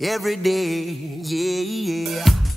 every day. Yeah, yeah.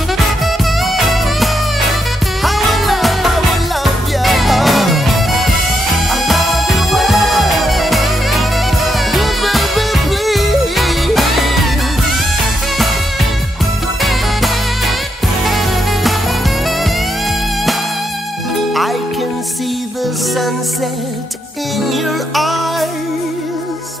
can see the sunset in your eyes,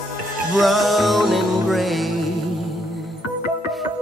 brown and gray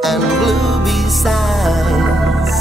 and blue besides.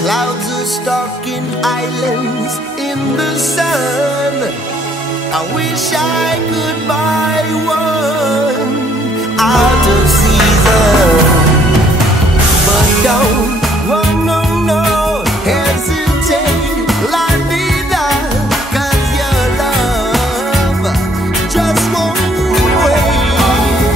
Clouds are stalking islands in the sun. I wish I could buy one out of.